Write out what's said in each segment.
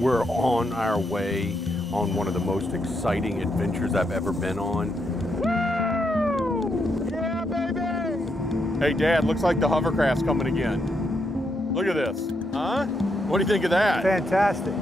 We're on our way on one of the most exciting adventures I've ever been on. Yeah, baby! Hey, Dad, looks like the hovercraft's coming again. Look at this. Huh? What do you think of that? Fantastic.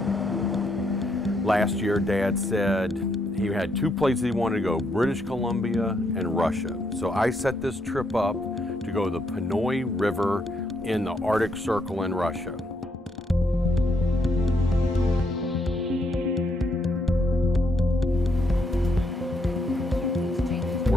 Last year, Dad said he had two places he wanted to go British Columbia and Russia. So I set this trip up to go to the Ponoi River in the Arctic Circle in Russia.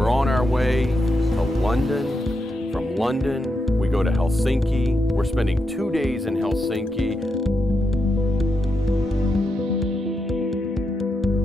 We're on our way to London. From London, we go to Helsinki. We're spending two days in Helsinki.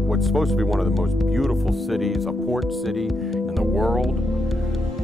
What's supposed to be one of the most beautiful cities, a port city in the world.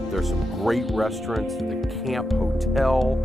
There's some great restaurants, the Kämp Hotel.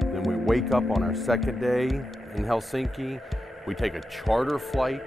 Then we wake up on our second day in Helsinki. We take a charter flight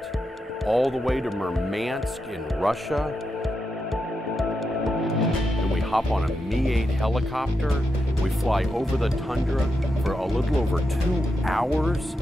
all the way to Murmansk in Russia. Then we hop on a Mi-8 helicopter. We fly over the tundra for a little over two hours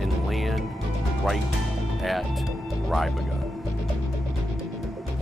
and land right at Ryabaga.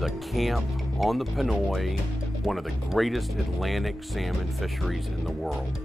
The camp on the Ponoi, one of the greatest Atlantic salmon fisheries in the world.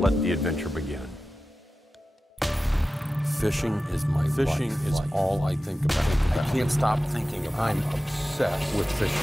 Let the adventure begin. Fishing is my fishing life. is Life. all I think about. I can't stop thinking about. It. I'm obsessed with fishing.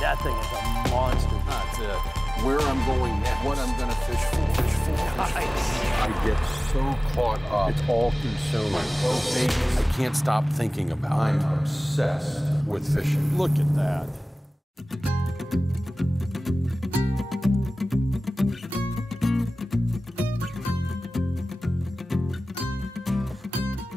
That thing is a monster. Uh, That's it. Where I'm going next, what I'm gonna fish for, fish for. I get so caught up. It's all consuming. I can't stop thinking about I'm it. I'm obsessed with fishing. Look at that.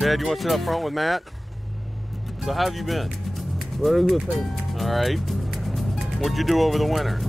Dad, you want to sit up front with Matt? So how have you been? Very good, thanks. All right. What'd you do over the winter?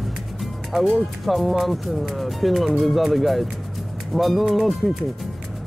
I worked some months in uh, Finland with other guys, but no, not fishing.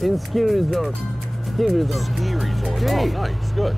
In ski resort. Ski resort. Ski resort. Oh, nice. Good.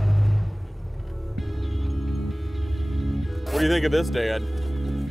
What do you think of this, Dad?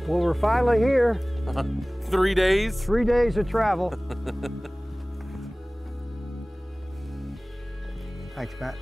Well, we're finally here. Three days? Three days of travel. Thanks, Matt.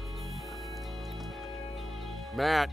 Matt,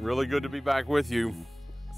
really good to be back with you.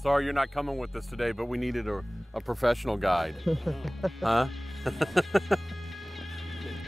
Sorry you're not coming with us today, but we needed a, a professional guide. huh?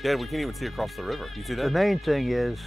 Dad, we can't even see across the river. You see that? The main thing is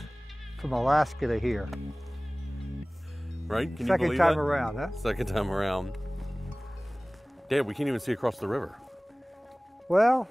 from Alaska to here. Right? Can you Second time that? around, huh? Second time around. Dad, we can't even see across the river. Well,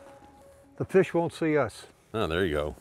the fish won't see us. Oh, there you go.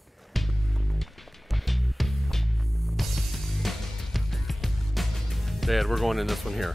Dad, we're going in this one here.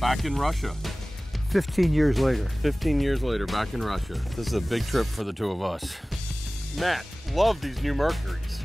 Back in Russia. 15 years later. 15 years later, back in Russia. This is a big trip for the two of us. Matt, love these new Mercuries.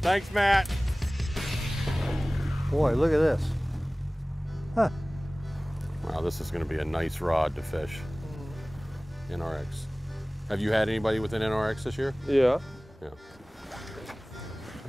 Thanks, Matt. Boy, look at this. Huh. Wow, this is going to be a nice rod to fish. NRX. Have you had anybody with an NRX this year? Yeah. Yeah.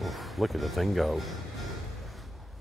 Oh, look at the thing go.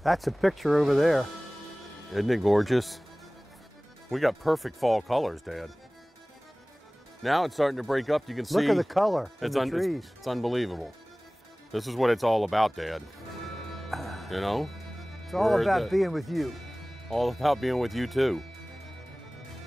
That's a picture over there. Isn't it gorgeous? We got perfect fall colors, Dad. Now it's starting to break up. You can see Look at the color in it's, the un- it's- trees. it's unbelievable. This is what it's all about, Dad. You know? It's all We're about the- being with you. all about being with you too.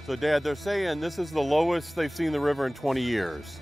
So, Dad, they're saying this is the lowest they've seen the river in 20 years.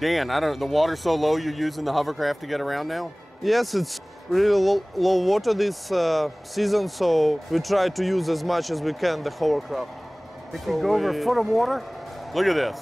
Dan, I don't. The water's so low, you're using the hovercraft to get around now. Yes, it's really low, low water this uh, season, so we try to use as much as we can the hovercraft. It can So go over we- a foot of water. Look at this.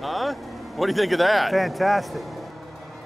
Huh? What do you think of that? Fantastic.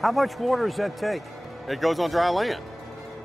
How much water does that take? It goes on dry land.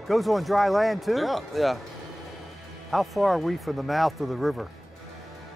Goes on dry land too? Yeah. Yeah. How far are we from the mouth of the river?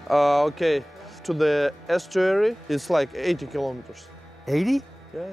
Uh, okay. To the estuary, it's like 80 kilometers. 80? Yeah, yeah,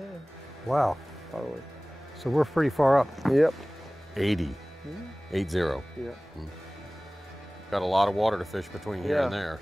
Wow. far away. So we're pretty far up. Yep. 80. Eight zero. Yeah. Got a lot of water to fish between here and there.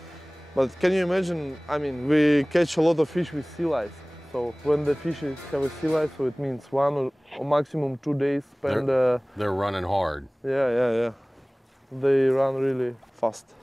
But can you imagine? I mean, we catch a lot of fish with sea lice. So when the fish is have a sea lice, so it means one or, or maximum two days spend. Uh, They're running hard. yeah, yeah, yeah. They run really fast.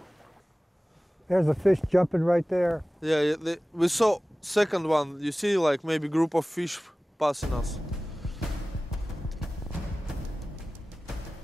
There's a fish jumping right there. Yeah, yeah they, we saw second one. You see, like maybe group of fish passing us.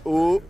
Oh,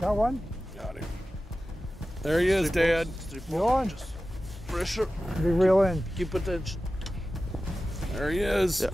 Got one? Got him. There he is, Dad. strip You on. on? Just pressure. Be reel in. Keep attention. There he is. Yeah.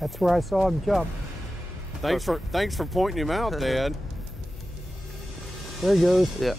That's where I saw him jump. Thanks for thanks for pointing him out, Dad. There he goes. Yeah,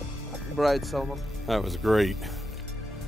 bright salmon. That was great.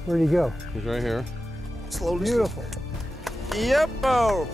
Where'd he go? He's right here. Slowly. Beautiful. Yep. Oh.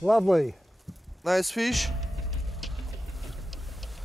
Lovely. Nice fish.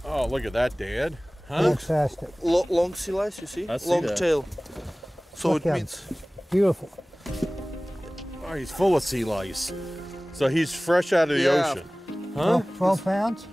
Oh, look at that, Dad. Huh? Fantastic. Lo- long sea lice, you see? I see long that. tail. So Look it him. means Beautiful. Oh, he's full of sea lice. So he's fresh out of the Yeah. ocean. Huh? 12, 12 pounds?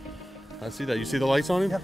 I see that. You see the lights on him? Yep.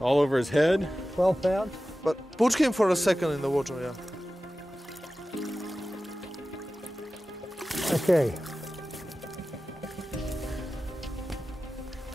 All over his head. 12 pounds? But put him for a second in the water, yeah. Okay.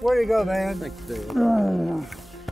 Where'd he go, man? Thanks,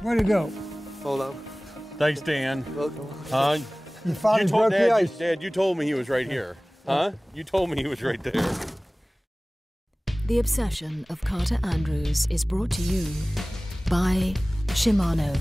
Where'd he go? Hold on. Thanks, Dan. Welcome. Huh? You finally you told broke Dad, the you- ice. Dad, you told me he was right here. Huh? You told me he was right there. The Obsession of Carter Andrews is brought to you by Shimano,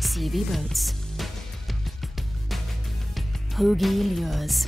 SeaVee Boats, Hogy Lures,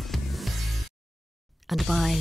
and by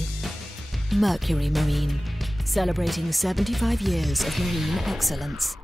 Mercury Marine, celebrating 75 years of marine excellence.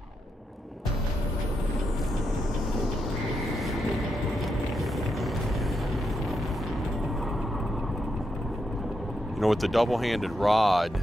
You know, with the double-handed rod,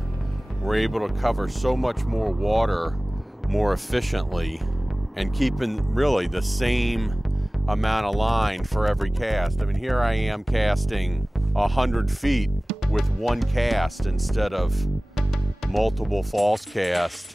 we're able to cover so much more water more efficiently and keeping really the same amount of line for every cast. I mean, here I am casting 100 feet with one cast instead of multiple false casts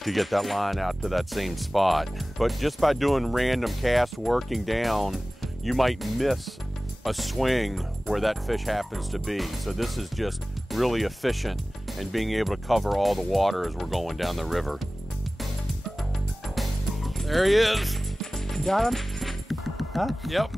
to get that line out to that same spot. But just by doing random casts working down, you might miss a swing where that fish happens to be. So this is just really efficient and being able to cover all the water as we're going down the river. There he is. You got him? Huh? Yep.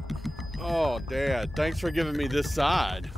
Oh, Dad, thanks for giving me this side.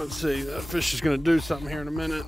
Let's see, that fish is going to do something here in a minute.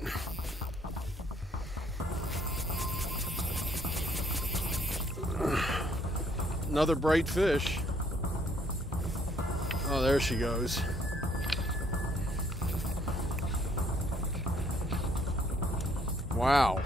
Another bright fish. Oh, there she goes. Wow.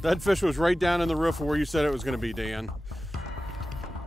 That fish was right down in the roof of where you said it was going to be, Dan.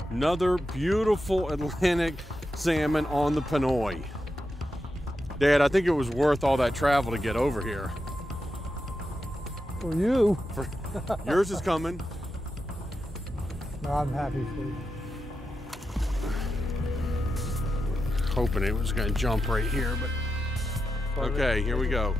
Another beautiful Atlantic salmon on the Ponoi. Dad, I think it was worth all that travel to get over here. For you. Yours is coming. No, I'm happy for you. Hoping it was going to jump right here, but okay, here we go.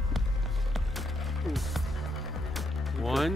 One.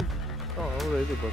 Oh, already, but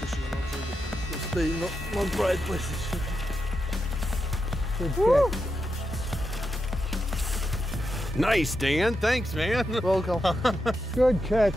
just is not. Just stay in not, not bright places. Good catch. Nice, Dan. Thanks, man. Welcome. Good catch.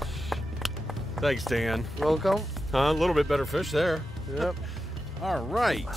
Thanks, Dan. Welcome. Huh? A little bit better fish there. Yep. All right.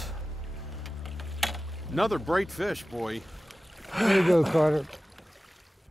Another bright fish, boy. There you go, Carter.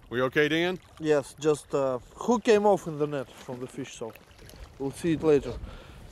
We okay, Dan? Yes, just uh, hook came off in the net from the fish, so we'll see it later.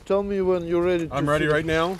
Tell me when you're ready. To I'm ready see- right now.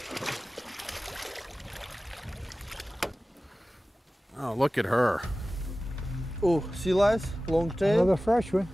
Oh, look at her. Oh, sea lice, long tail. Another fresh one.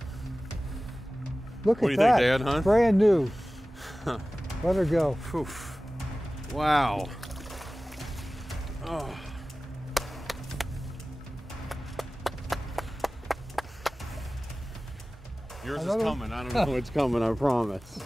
Look What at do you think, that. Dad, huh? Brand new. Let her go. Oof. Wow. Oh. Yours Another is one? coming. I don't know it's coming, I promise.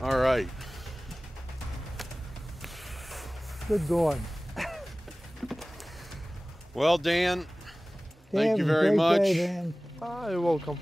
All right. Good going. Well, Dan, Thank Dan, you very great much. Day, man. Ah, you're welcome.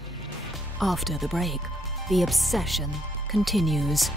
After the break, the obsession continues.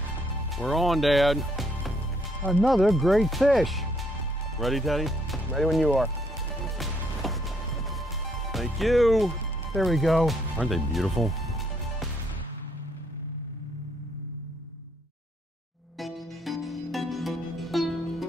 we're on, Dad. Another great fish. Ready, Teddy? Ready when you are. Thank you. There we go. Aren't they beautiful?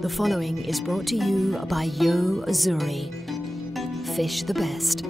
The following is brought to you by Yo Zuri. Fish the best.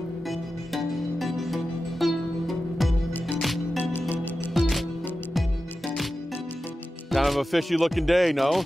Kind of a fishy looking day, no?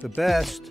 The best.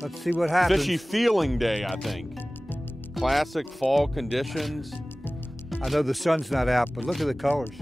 Let's see what happens. Fishy feeling day, I think. Classic fall conditions. I know the sun's not out, but look at the colors.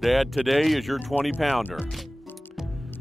Dad, today is your 20 pounder.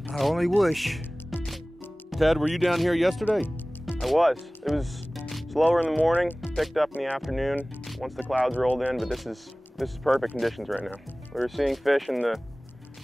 I only wish. Ted, were you down here yesterday? I was. It was slower in the morning, picked up in the afternoon once the clouds rolled in, but this is this is perfect conditions right now. We're seeing fish in the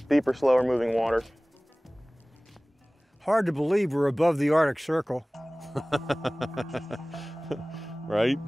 deeper, slower moving water. Hard to believe we're above the Arctic Circle. Right?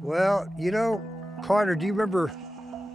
Well, you know, Carter, do you remember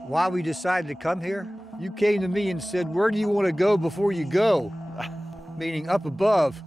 why we decided to come here? You came to me and said, Where do you want to go before you go? Meaning up above.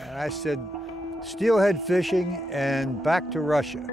And I said, Steelhead fishing and back to Russia.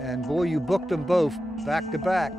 And boy, you booked them both back to back.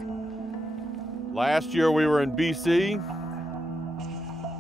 Last year we were in BC.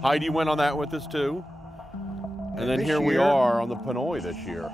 Heidi went on that with us too. And, And then here we are on the Ponoi this year.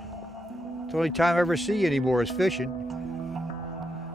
It's the only time I ever see you anymore is fishing.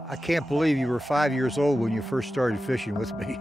I can't believe you were five years old when you first started fishing with me.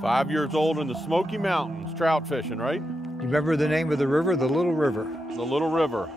Five years old in the Smoky Mountains, trout fishing, right? You remember the name of the river? The Little River. The Little River.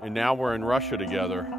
And now we're in Russia together.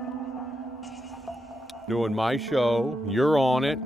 Doing my show. You're on it.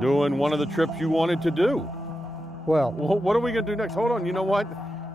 Doing one of the trips you wanted to do. Well, Well, what are we gonna do next? Hold on. You know what?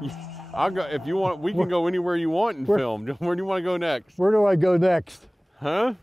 I'll go if you want. We can go anywhere you want and Where- film. Where do you want to go next? where do I go next? Huh?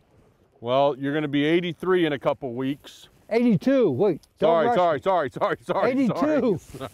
Well, you're gonna be 83 in a couple weeks. 82. Wait. Sorry, rush sorry, sorry, sorry, sorry. 82. Sorry.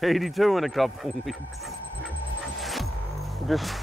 82 in a couple weeks. Just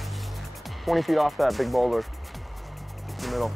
20 feet off that big boulder in the middle.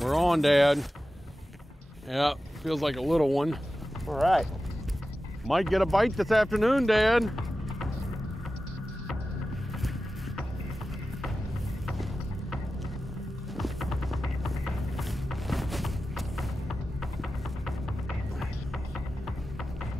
We're on, Dad. Yeah, feels like a little one. All right. Might get a bite this afternoon, Dad.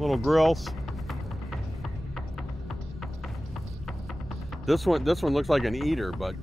Little grills. This one, this one looks like an eater, but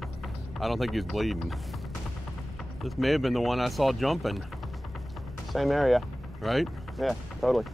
I don't think he's bleeding. This may have been the one I saw jumping, Same area. right? Yeah, totally.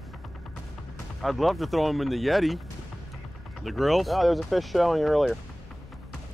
I'd love to throw him in the Yeti. The grills. Oh, there was a fish showing earlier.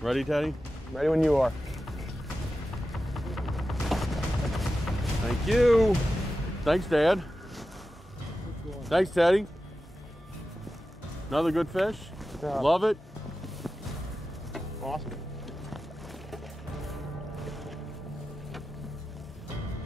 Ready, Teddy? Ready when you are. Thank you. Thanks, Dad. Thanks, Teddy. Another good fish. Yeah. Love it. Awesome.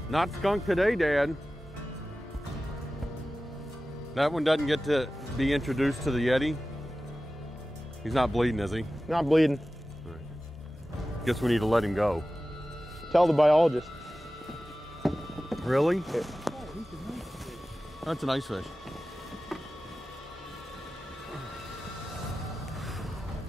Not skunk today, Dad. That one doesn't get to be introduced to the Yeti. He's not bleeding, is he? Not bleeding. Guess we need to let him go. Tell the biologist. Really? Yeah. That's a nice fish.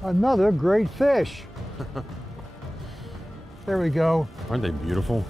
Another great fish. there we go. Aren't they beautiful?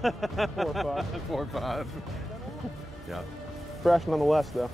Four or five. Four or five. Yeah. Fresh nonetheless, though.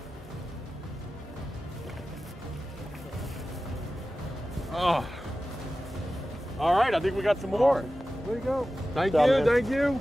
Oh. All right, I think we got some more. There you go. Thank Good you, man. thank you.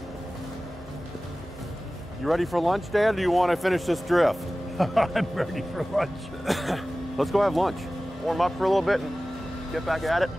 You ready for lunch, Dad, do you want to finish this drift? I'm ready for lunch. Let's go have lunch. Warm up for a little bit and get back at it.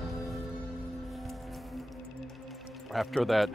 After that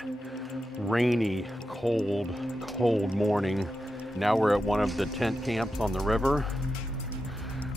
rainy, cold, cold morning, now we're at one of the tent camps on the river.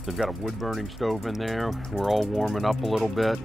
They've got a wood burning stove in there. We're all warming up a little bit.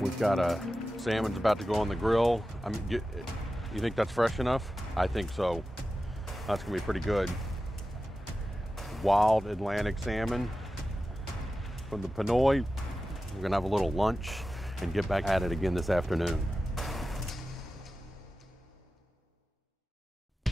We've got a salmon's about to go on the grill. I mean, you, you think that's fresh enough? I think so. That's gonna be pretty good. Wild Atlantic salmon from the Ponoi. We're gonna have a little lunch and get back at it again this afternoon.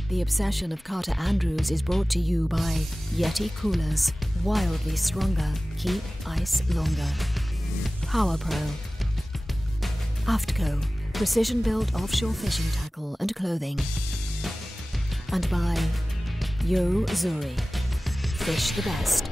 The Obsession of Carter Andrews is brought to you by Yeti Coolers. Wildly stronger. Keep ice longer. Power Pro. Aftco. Precision built offshore fishing tackle and clothing. And by Yo Zuri. Fish the best.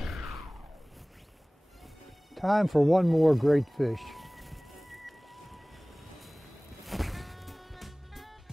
Time for one more great fish.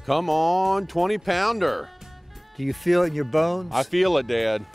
Come on, 20 pounder. Do you feel it in your bones? I feel it, Dad.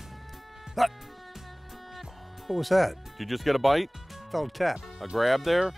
Ah. what was that? Did you just get a bite? Felt a tap. A grab there? All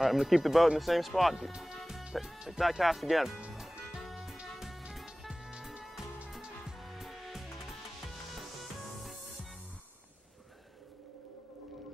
right, I'm gonna keep the boat in the same spot. Take, take that cast again.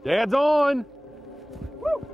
Dad's on. Woo.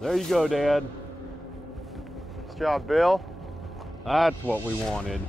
There you go, Dad. Nice job, Bill. That's what we wanted.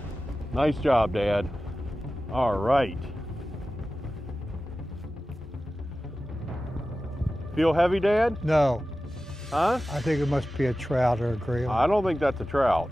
Nice job, Dad. All right. Feel heavy, Dad? No, Huh? I think it must be a trout or a grail. I don't think that's a trout.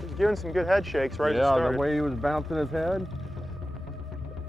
He's giving some good head shakes right at the yeah, the way he was bouncing his head.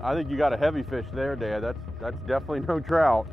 I think you got a heavy fish there, Dad. That's that's definitely no trout.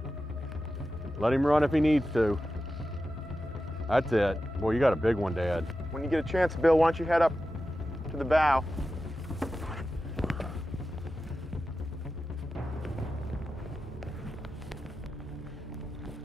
Let him run if he needs to. That's it. Boy, you got a big one, Dad. When you get a chance, Bill, why don't you head up to the bow?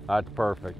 That's perfect.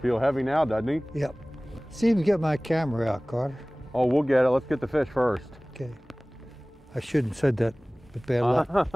Feel heavy now, doesn't he? Yep. See if you can get my camera out, Carter. Oh, we'll get it. Let's get the fish first. Okay. I shouldn't have said that, but bad luck.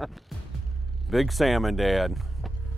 Big salmon, Dad.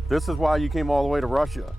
This is why you came all the way to Russia,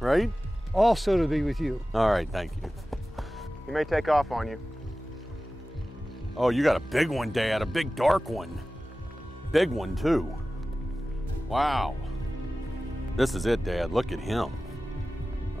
right? Also to be with you. All right, thank you. He may take off on you. Oh, you got a big one, Dad. A big dark one. Big one, too. Wow. This is it, Dad. Look at him.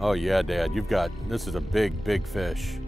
Oh, yeah, Dad. You've got, this is a big, big fish.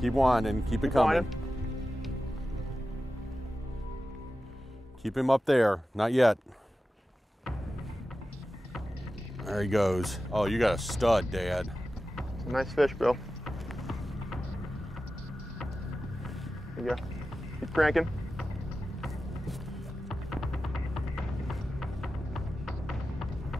Keep winding. Keep it coming. winding. Keep him up there. Not yet. There he goes. Oh, you got a stud, Dad. Nice fish, Bill. There you go. Keep cranking.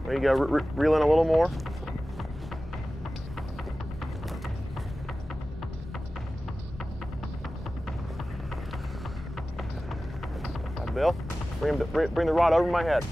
There you go. Re- re- reel in a little more. Bring, him to, bring, bring the rod over my head.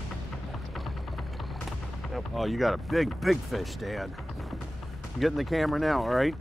Oh, you got a big, big fish, Dad. I'm getting the camera now, all right?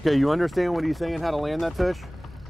Okay, you understand what he's saying, how to land that fish?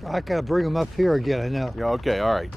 I gotta bring him up here again, I know. Yeah, okay, all right.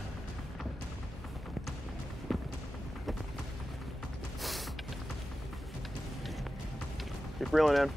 Keep reeling in.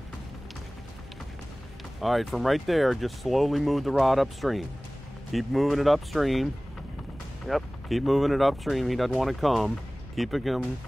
All right, from right there, just slowly move the rod upstream. Keep moving it upstream. Yep. Keep moving it upstream. He doesn't want to come. Keep it coming.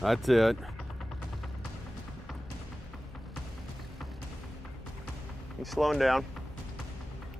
That's it. He's slowing down.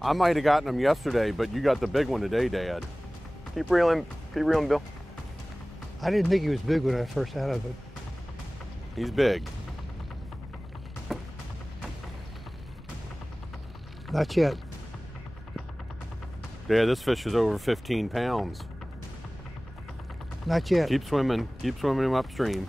I might have gotten him yesterday, but you got the big one today, Dad. Keep reeling. Keep reeling, Bill. I didn't think he was big when I first had it, but He's big. not yet. Dad, this fish is over 15 pounds. Not yet. Keep swimming. Keep swimming him upstream.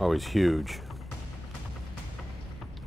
Oh, he's huge.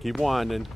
Keep winding.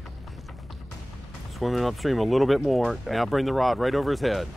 Swim him upstream a little bit more. Now bring the rod right over his head.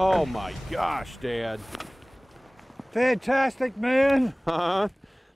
Oh my gosh, Dad. Fantastic, man. Huh?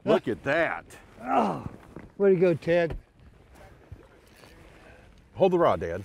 Look at that. Oh, way to go, Ted. Hold the rod, Dad.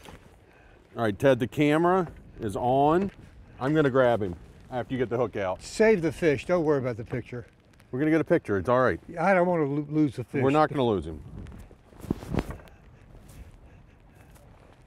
All right, Ted, the camera is on. I'm gonna grab him after you get the hook out. Save the fish. Don't worry about the picture. We're gonna get a picture. It's all right. I don't want to lo- lose the fish. We're not gonna lose him.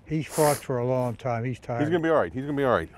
He's fought for a long time. He's tired. He's gonna be all right. He's gonna be all right.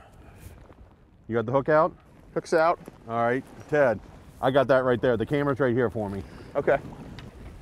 You got the hook out? Hooks out. All right, Ted. I got that right there. The camera's right here for me. Okay.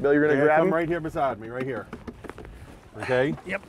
Bill, you're gonna Yeah, grab come him? right here beside me, right here. Okay? Yep.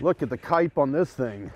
Look at the kype on this thing.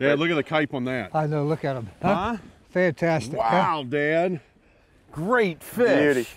Dad, look at the kype on that. I know, look at him. Huh? Fantastic. huh? Wow, Dad. Great fish. Beauty.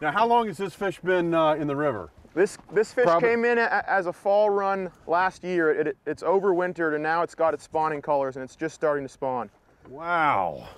Now, how long has this fish been uh, in the river? This this fish Prob- came in a, as a fall run last year. It, it, it's overwintered and now it's got its spawning colors and it's just starting to spawn. Wow.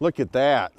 Look at that.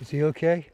Is he okay?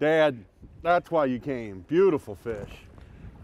Dad, that's why you came. Beautiful fish.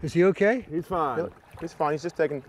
Is he okay? He's fine. He's fine. He's just taking,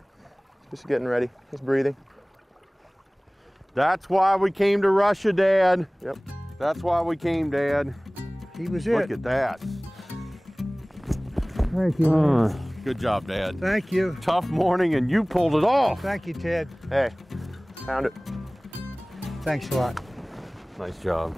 just getting ready. He's breathing. That's why we came to Russia, Dad. Yep. That's why we came, Dad. He was in. Look it. at that. Thank you. Good job, Dad. Thank you. Tough morning, and you pulled it off. Thank you, Ted. Hey, found it. Thanks a lot. Nice job.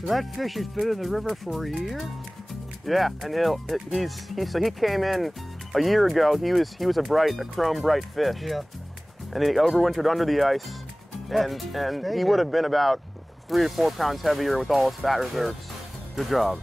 So that fish has been in the river for a year? Yeah, and he'll he's he so he came in a year ago. He was he was a bright a chrome bright fish, Yeah. and he overwintered under the ice, and and stay he would have been about three to four pounds heavier with all his fat reserves. Good job.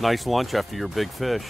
Nice lunch after your big fish.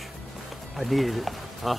I needed it. Huh?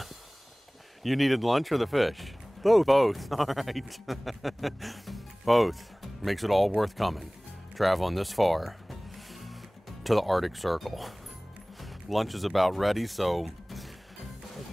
You needed lunch or the fish? Both. Both. All right. Both. Makes it all worth coming. Traveling this far to the Arctic Circle. Lunch is about ready, so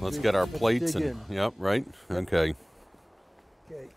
let's get our Let's plates and yep, right? Okay. Okay.